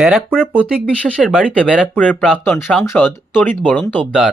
ব্যারাকপুরের প্রতীক বিশ্বাসের বাড়িতে ব্যারাকপুরের প্রাক্তন সাংসদ তরিত বরণ তোপদার।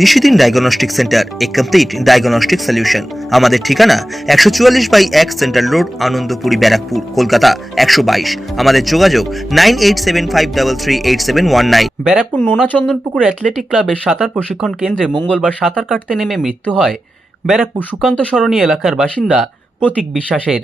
নিশিদিন ডায়াগনস্টিক সেন্টার এ কমপ্লিট ডায়াগনস্টিক সলিউশন। আমাদের ঠিকানা একশো চুয়াল্লিশ বাই এক সেন্ট্রাল রোড আনন্দপুরি ব্যারাকপুর কলকাতা একশো বাইশ। আমাদের যোগাযোগ nine eight seven five double three eight seven one nine. Barrackpore Nonachandanpukur athletic ক্লাবের সাঁতার প্রশিক্ষণ কেন্দ্রে মঙ্গলবার সাঁতার কাটতে নেমে মৃত্যু হয় ব্যারাকপুর সুকান্ত সরণী এলাকার বাসিন্দা প্রতীক বিশ্বাসের।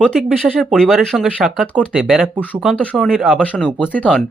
প্রতীক বিশ্বাসের পরিবারের সঙ্গে সাক্ষাৎ করতে ব্যারাকপুর সুকান্ত সরণীর আবাসনে উপস্থিত হন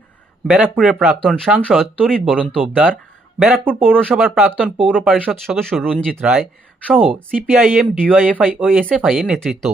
ব্যারাকপুরের প্রাক্তন সাংসদ তরিত বরণ তোপদার, ব্যারাকপুর পৌরসভার প্রাক্তন পৌর পরিষদ সদস্য রঞ্জিত রায় সহ সিপিআইএম, ডিওয়াইএফআই ও এসএফআই এর নেতৃত্ব।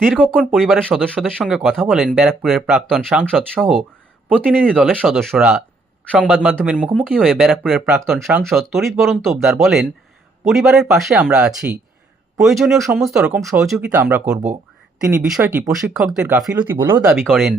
দীর্ঘক্ষণ পরিবারের সদস্যদের সঙ্গে কথা বলেন ব্যারাকপুরের প্রাক্তন সাংসদ সহ প্রতিনিধি দলের সদস্যরা। সংবাদ মাধ্যমের মুখোমুখি হয়ে ব্যারাকপুরের প্রাক্তন সাংসদ তরিত বরণ তোপদার বলেন, পরিবারের পাশে আমরা আছি। প্রয়োজনীয় সমস্ত রকম সহযোগিতা আমরা করব। তিনি বিষয়টি প্রশিক্ষকদের গাফিলতি বলেও দাবি করেন।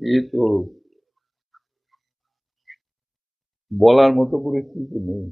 এ তো বলার মতো পরিস্থিতি নেই।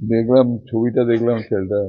দেখলাম ছবিটা দেখলাম ছেলেটা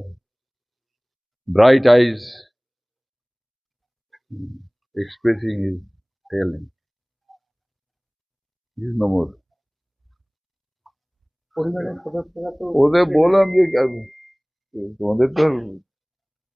bright eyes expressing is talent is no more পরিবারের সদস্যরা তো ওদের বললাম যে তোমাদের তো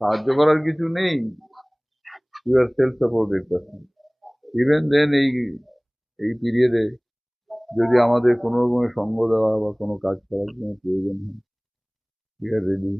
সাহায্য করার কিছু নেই। You are self supported person even then এই এই পিরিয়ডে যদি আমাদের কোনো রকমের সঙ্গ দেওয়া বা কোনো কাজ করার জন্য প্রয়োজন হয় we are ready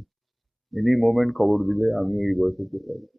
any moment খবর দিলে আমি এই বয়সে চলে আসব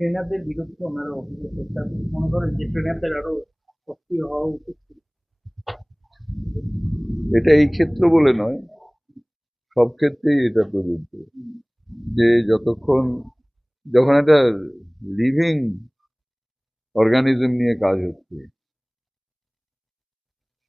ট্রেনারদের বিরুদ্ধে ওনারা অভিযোগ আপনি মনে করেন যে ট্রেনারদের আরও সক্রিয় হওয়া উচিত। এটা এই ক্ষেত্র বলে নয় সব ক্ষেত্রেই এটা প্রযোজ্য। যে যতক্ষণ, যখন একটা লিভিং অর্গানিজম নিয়ে কাজ হচ্ছে,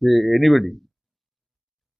সে এনিবডি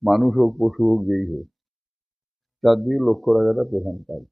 মানুষ হোক, পশু হোক, যেই হোক, তার দিকে লক্ষ্য রাখাটা প্রধান কাজ।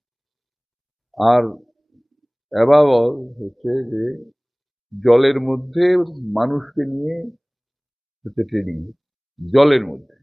আর অ্যাবাভ অল হচ্ছে যে জলের মধ্যে মানুষকে নিয়ে হচ্ছে ট্রেনিং জলের মধ্যে।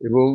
এবং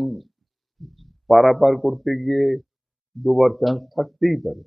পারাপার করতে গিয়ে ডোবার চান্স থাকতেই পারে।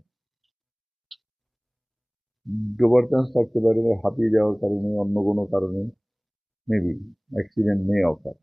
ডোবার চান্স থাকতে পারে হাঁপিয়ে যাওয়ার কারণে, অন্য কোনো কারণে মেবি অ্যাক্সিডেন্ট নেই অফার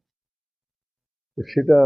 তো সেটা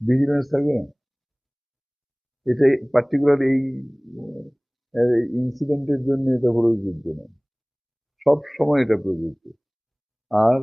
ভিজিলেন্স থাকবে না। এটা পার্টিকুলার এই ইনসিডেন্টের জন্য এটা প্রযোজ্য না। সব সময় এটা প্রযোজ্য। আর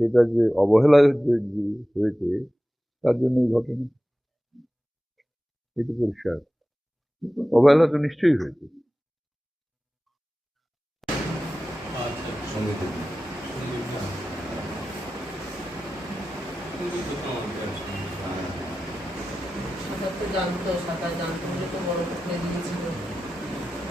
সেটা যে অবহেলা হয়েছে, তার জন্য এই ঘটনা। এটা পরিষ্কার অবহেলা তো নিশ্চয়ই হয়েছে।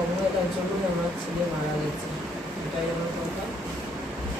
অবহেলার জন্যই আমার ছেলে মারা গেছে এটাই আমার কথা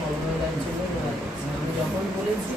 অবহেলার জন্য মারা গেছে আমি যখন বলেছি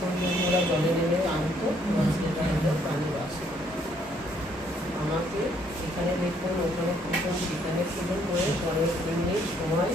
তখন ওরা জলে নেমে আনতো ছেলেটা একদম প্রাণী বাসে আমাকে এখানে দেখুন ওখানে খুঁজুন সেখানে খুঁজুন করে পনেরো কুড়ি মিনিট সময়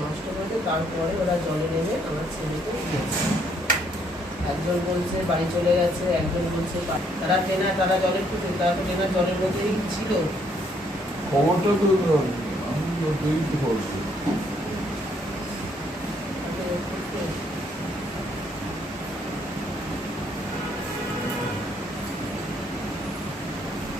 নষ্ট করে তারপরে ওরা জলে নেমে আমার ছেলেকে দিয়েছে। একজন বলছে বাড়ি চলে গেছে। একজন বলছে তারা ট্রেনার তারা জলের খুঁজে তারা তো জলের মধ্যেই ছিল। খবরটা তো আমি তো খবর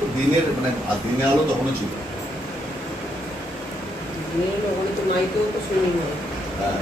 তো দিনের মানে দিনে আলো তখনও ছিল। নিয়ে এলো বলে তো নাইতেও তো শুনি না হ্যাঁ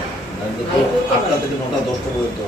আটটা থেকে নটা দশটা পর্যন্ত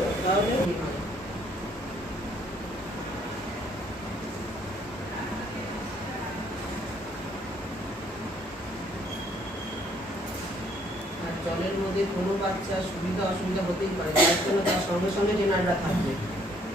জলের মধ্যে কোনো বাচ্চা সুবিধা অসুবিধা হতেই পারে তার জন্য তার সঙ্গে সঙ্গে ট্রেনাররা থাকবে।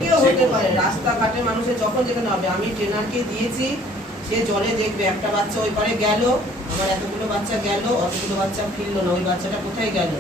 কেউ হতে পারে। রাস্তাঘাটে মানুষের যখন যেখানে হবে আমি ট্রেনারকে দিয়েছি সে জলে দেখবে একটা বাচ্চা ওই পারে গেল আমার এতগুলো বাচ্চা গেল অতগুলো বাচ্চা ফিরলো না ওই বাচ্চাটা কোথায় গেল?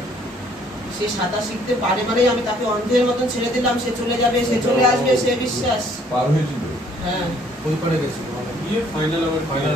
সে সাঁতার শিখতে পারে মানেই আমি তাকে অন্ধের মতন ছেড়ে দিলাম সে চলে যাবে সে চলে আসবে সে বিশ্বাস। পার হয়েছিল। হ্যাঁ। ওই পারে গেছিল গিয়ে ফাইনাল আবার ফাইনাল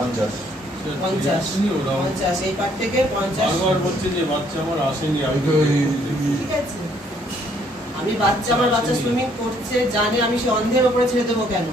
পঞ্চাশ পঞ্চাশ। পঞ্চাশ। এই পার থেকে পঞ্চাশ। বলছে যে বাচ্চা আমার আসেনি আমি তো ঠিক আছে। আমি বাচ্চা, আমার বাচ্চা সুইমিং করছে, জানে আমি সে অন্ধের ওপরে ছেড়ে দেবো কেন?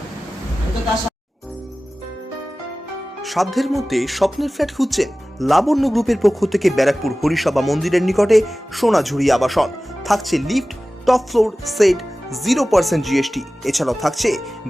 সাধ্যের মধ্যে স্বপ্নের ফ্ল্যাট খুঁজছেন লাবণ্য গ্রুপের পক্ষ থেকে ব্যারাকপুর হরিসভা মন্দিরের নিকটে সোনাঝুরি আবাসন। থাকছে lift, top floor, set, zero percent GST. এছাড়াও থাকছে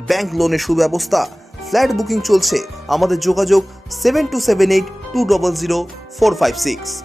ব্যাংক লোনের সুব্যবস্থা। ফ্ল্যাট বুকিং চলছে। আমাদের যোগাযোগ seven two seven eight two double zero four five six.